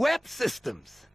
UEP systems.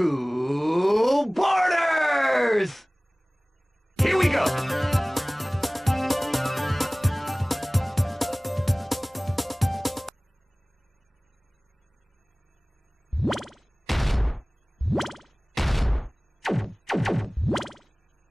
Cool Boarders! Here we go!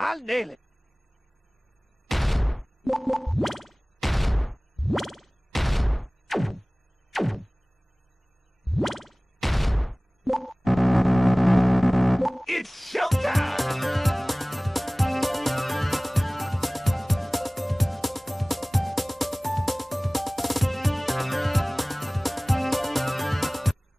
I'll nail it.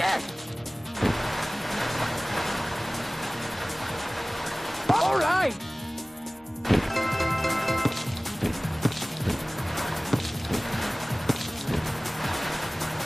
Yes! All right!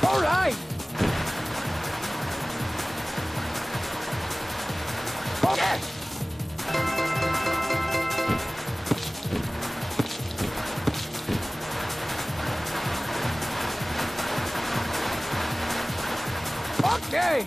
All right! Yes! Okay!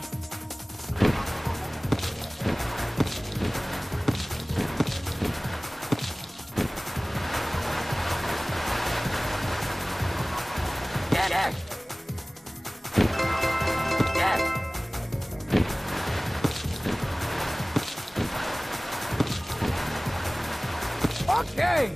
Okay!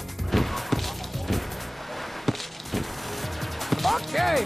Okay!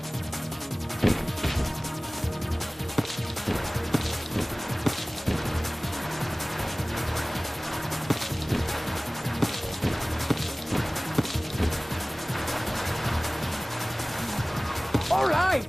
All right.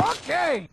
Okay.